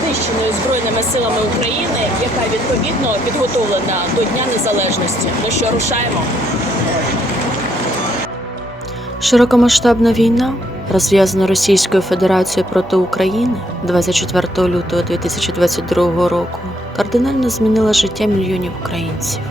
знищеної Збройними силами України, яка відповідно підготовлена до Дня Незалежності. Ну що, рушаємо? Широкомасштабна війна, розв'язана Російською Федерацією проти України 24 лютого 2022 року, кардинально змінила життя мільйонів українців.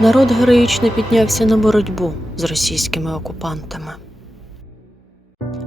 Народ героїчно піднявся на боротьбу з російськими окупантами.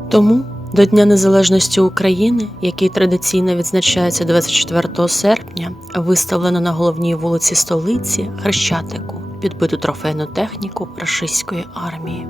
Тому до Дня Незалежності України, який традиційно відзначається 24 серпня, виставлено на головній вулиці столиці Хрещатику підбиту трофейну техніку рашистської армії.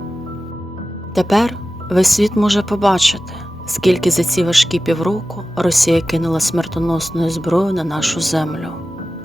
Тепер весь світ може побачити, скільки за ці важкі півроку Росія кинула смертоносною зброю на нашу землю.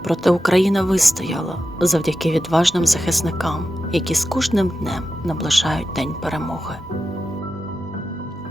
Проте Україна вистояла завдяки відважним захисникам, які з кожним днем наближають день перемоги.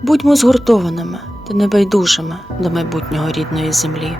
Будьмо згуртованими та небайдужими до майбутнього рідної землі.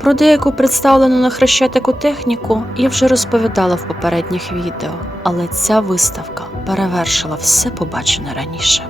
Про деяку представлену на хрещатику техніку я вже розповідала в попередніх відео, але ця виставка перевершила все побачене раніше.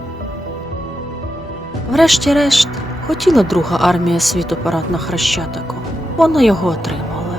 Врешті-решт, хотіла друга армія світу парад на хрещатику, вона його отримала.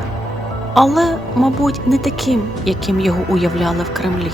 Але, мабуть, не таким, яким його уявляли в Кремлі.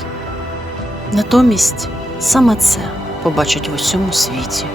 Натомість саме це побачать в усьому світі.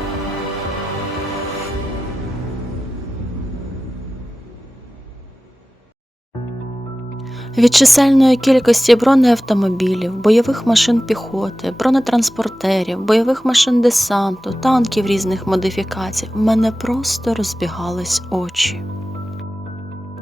Від чисельної кількості бронеавтомобілів, бойових машин піхоти, бронетранспортерів, бойових машин десанту, танків різних модифікацій в мене просто розбігались очі.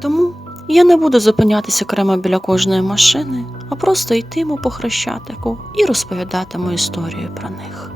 Тому я не буду зупинятися окремо біля кожної машини, а просто йтиму по хрещатику і розповідатиму історію про них.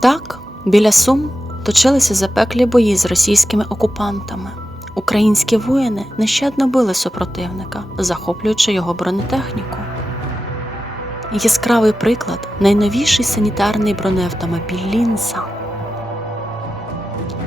Так, біля Сум точилися запеклі бої з російськими окупантами. Українські воїни нещадно били супротивника, захоплюючи його бронетехніку. Яскравий приклад найновіший санітарний бронеавтомобіль Лінза.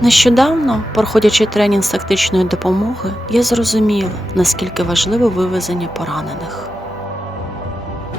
Нещодавно, проходячи тренінг з тактичної допомоги, я зрозуміла, наскільки важливе вивезення поранених.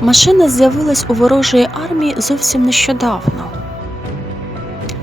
Машина з'явилась у ворожої армії зовсім нещодавно.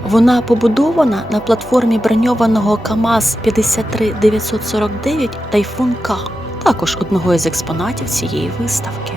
Вона побудована на платформі броньованого КАМАЗ 53949 Тайфун К, також одного із експонатів цієї виставки.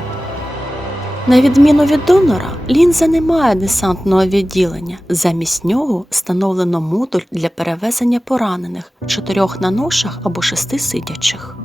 На відміну від донора, лінза не має десантного відділення. Замість нього встановлено модуль для перевезення поранених чотирьох на ношах або шести сидячих.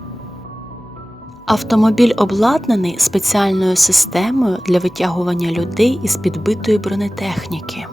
Автомобіль обладнаний спеціальною системою для витягування людей із підбитої бронетехніки.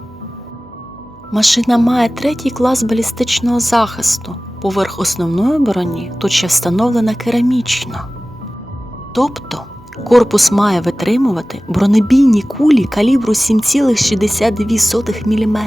Машина має третій клас балістичного захисту. Поверх основної броні тут ще встановлена керамічна. Тобто корпус має витримувати бронебійні кулі калібру 7,62 мм.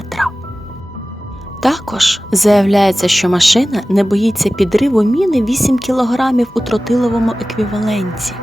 Також заявляється, що машина не боїться підриву міни 8 кг у тротиловому еквіваленті.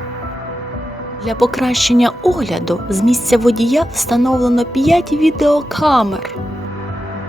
Для покращення огляду з місця водія встановлено 5 відеокамер.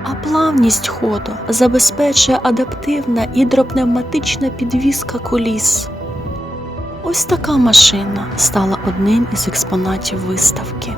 А плавність ходу забезпечує адаптивна гідропневматична підвізка коліс. Ось така машина стала одним із експонатів виставки.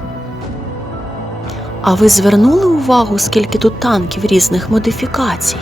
А ви звернули увагу, скільки тут танків різних модифікацій?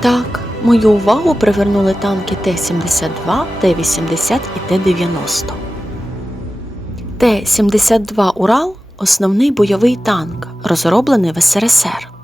Так, мою увагу привернули танки Т-72, Т-80 і Т-90. Т-72 Урал основний бойовий танк, розроблений в СРСР.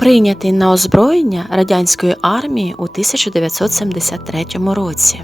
Прийнятий на озброєння радянської армії у 1973 році.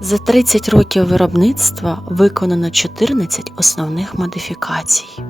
За 30 років виробництва виконано 14 основних модифікацій.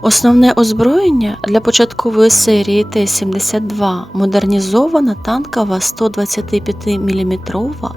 Основне озброєння для початкової серії Т-72 модернізована танкова 125 мм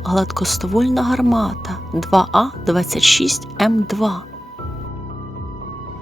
гладкоствольна гармата 2А26М2.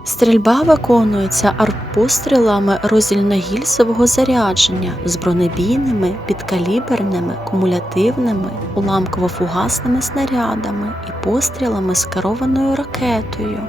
Стрільба виконується артпострілами роздільно-гільзового зарядження з бронебійними, підкаліберними, кумулятивними, уламково-фугасними снарядами і пострілами з керованою ракетою,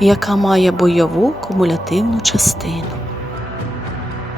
яка має бойову кумулятивну частину.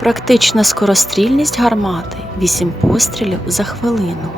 Практична скорострільність гармати 8 пострілів за хвилину.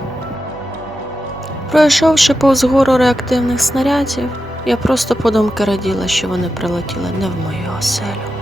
Пройшовши повз гору реактивних снарядів, я просто подумки раділа, що вони прилетіли не в мою оселю.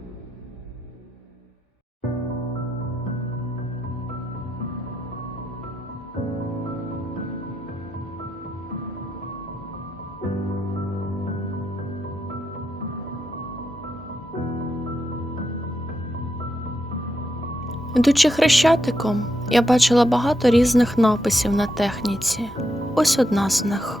Ідучи хрещатиком, я бачила багато різних написів на техніці. Ось одна з них.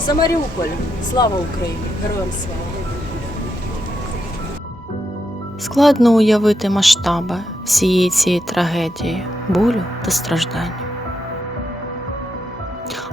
За Маріуполь. Слава Україні! Героям слава! Складно уявити масштаби всієї цієї трагедії, болю та страждань.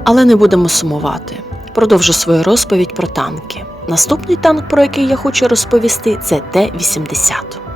Але не будемо сумувати. Продовжу свою розповідь про танки. Наступний танк, про який я хочу розповісти, це Т-80.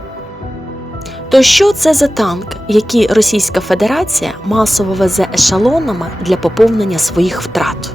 То що це за танк, який Російська Федерація масово везе ешелонами для поповнення своїх втрат?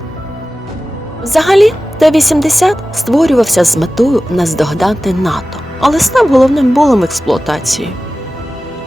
Взагалі, Т-80 створювався з метою наздогнати НАТО, але став головним болем експлуатації.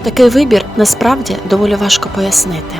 Такий вибір насправді доволі важко пояснити.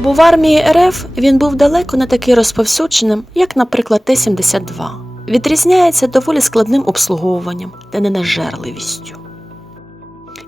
Бо в армії РФ він був далеко не такий розповсюдженим, як, наприклад, Т-72. Відрізняється доволі складним обслуговуванням та ненажерливістю.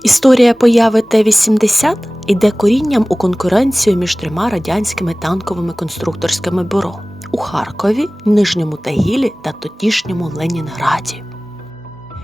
Історія появи Т-80 йде корінням у конкуренцію між трьома радянськими танковими конструкторськими бюро у Харкові, Нижньому Тагілі та тодішньому Ленінграді.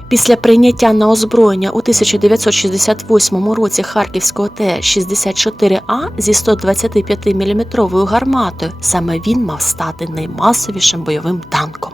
Після прийняття на озброєння у 1968 році харківського Т-64А зі 125 мм гарматою саме він мав стати наймасовішим бойовим танком.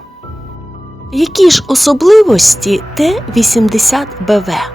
Які ж особливості Т-80БВ?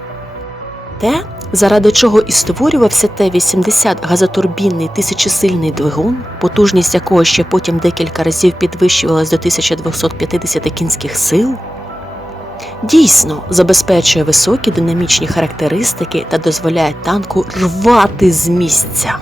Те, заради чого і створювався Т-80 газотурбінний тисячесильний двигун, потужність якого ще потім декілька разів підвищувалась до 1250 кінських сил, дійсно забезпечує високі динамічні характеристики та дозволяє танку рвати з місця.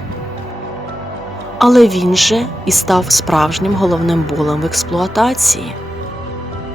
Але він же і став справжнім головним болем в експлуатації.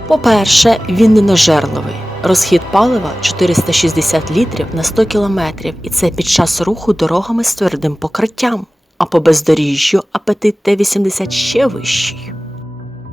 По-перше, він ненажерливий. Розхід палива 460 літрів на 100 кілометрів, і це під час руху дорогами з твердим покриттям. А по бездоріжжю апетит Т-80 ще вищий.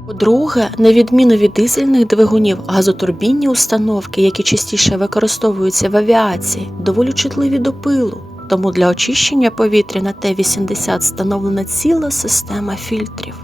По-друге, на відміну від дизельних двигунів, газотурбінні установки, які частіше використовуються в авіації, доволі чутливі до пилу. Тому для очищення повітря на Т-80 встановлена ціла система фільтрів.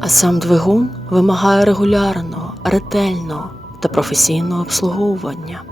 А сам двигун вимагає регулярного, ретельного та професійного обслуговування.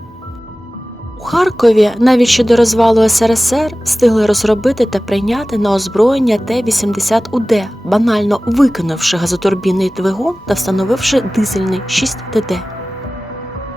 У Харкові навіть ще до розвалу СРСР встигли розробити та прийняти на озброєння Т-80УД, банально викинувши газотурбінний двигун та встановивши дизельний 6ТД.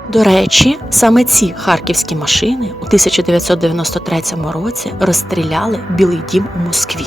До речі, саме ці харківські машини у 1993 році розстріляли Білий дім у Москві.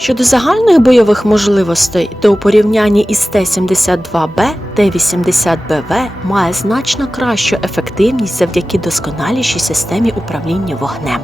Щодо загальних бойових можливостей, то у порівнянні із Т-72Б, Т-80БВ має значно кращу ефективність завдяки досконалішій системі управління вогнем.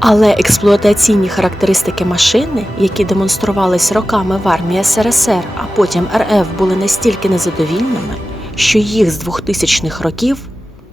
Але експлуатаційні характеристики машини, які демонструвались роками в армії СРСР, а потім РФ були настільки незадовільними, що їх з 2000-х років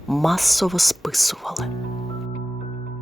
масово списували.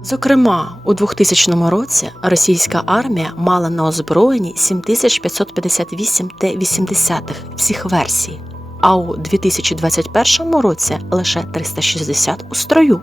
Зокрема, у 2000 році російська армія мала на озброєнні 7558 Т-80 всіх версій, а у 2021 році лише 360 у строю.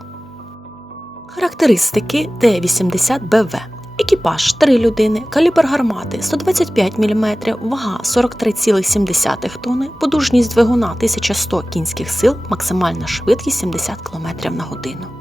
Характеристики Т-80БВ. Екіпаж 3 людини, калібр гармати 125 мм, вага 43,7 тонни, подужність двигуна 1100 кінських сил, максимальна швидкість 70 км на годину.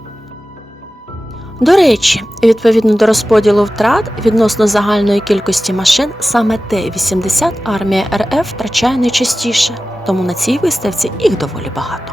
До речі, відповідно до розподілу втрат відносно загальної кількості машин, саме Т-80 армія РФ втрачає найчастіше, тому на цій виставці їх доволі багато.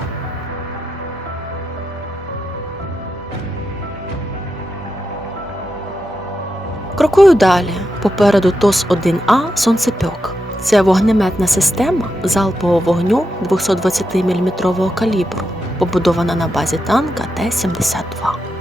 Крокую далі. Попереду ТОС-1А Сонцепьок. Це вогнеметна система залпового вогню 220 мм калібру, побудована на базі танка Т-72.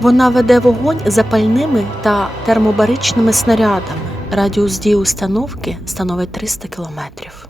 Вона веде вогонь запальними та термобаричними снарядами. Радіус дії установки становить 300 кілометрів.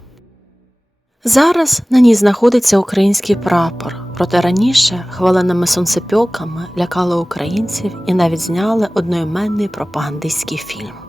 Зараз на ній знаходиться український прапор, проте раніше хваленими сонцепьоками лякали українців і навіть зняли одноіменний пропагандистський фільм.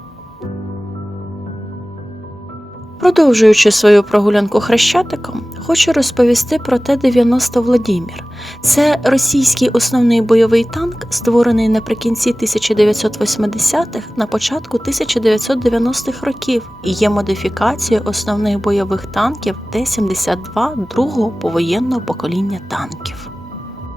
Продовжуючи свою прогулянку хрещатиком, хочу розповісти про Т-90 Владімір. Це російський основний бойовий танк, створений наприкінці 1980-х, на початку 1990-х років і є модифікацією основних бойових танків Т-72 другого повоєнного покоління танків.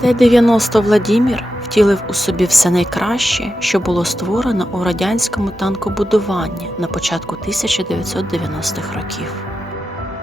Т-90 Владімір втілив у собі все найкраще, що було створено у радянському танкобудуванні на початку 1990-х років.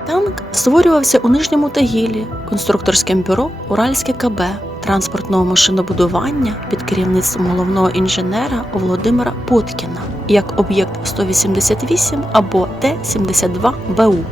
Танк створювався у Нижньому Тагілі, конструкторським бюро Уральське КБ, транспортного машинобудування під керівництвом головного інженера Володимира Поткіна як об'єкт 188 або Т-72 БУ.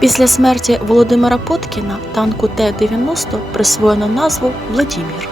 Після смерті Володимира Поткіна танку Т-90 присвоєно назву Владімір.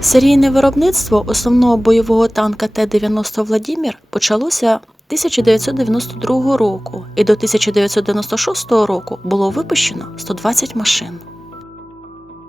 Серійне виробництво основного бойового танка Т-90 Владімір почалося 1992 року і до 1996 року було випущено 120 машин.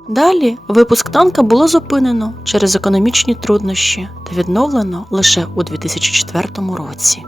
Далі випуск танка було зупинено через економічні труднощі та відновлено лише у 2004 році.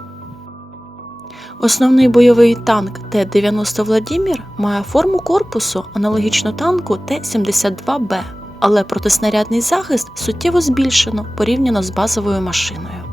Основний бойовий танк Т-90 Владімір має форму корпусу аналогічно танку Т-72Б, але протиснарядний захист суттєво збільшено порівняно з базовою машиною.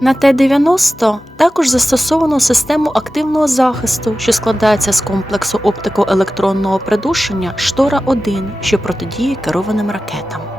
На Т-90 також застосовано систему активного захисту, що складається з комплексу оптико-електронного придушення Штора-1, що протидіє керованим ракетам.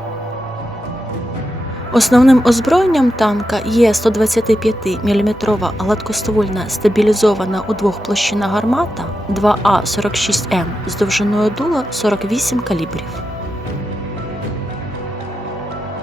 Основним озброєнням танка є 125 мм гладкоствольна стабілізована у двох площинах гармата 2А46М з довжиною дула 48 калібрів.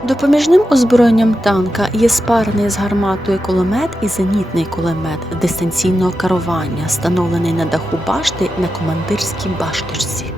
Допоміжним озброєнням танка є спарений з гарматою кулемет і зенітний кулемет дистанційного керування, встановлений на даху башти на командирській башточці.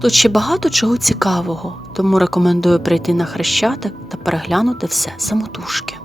Тут ще багато чого цікавого, тому рекомендую прийти на хрещатик та переглянути все самотужки.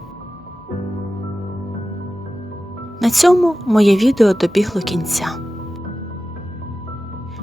На цьому моє відео добігло кінця.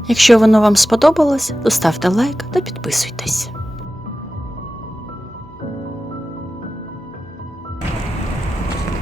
Якщо воно вам сподобалось, то ставте лайк та підписуйтесь.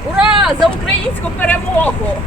Ура! За українську перемогу!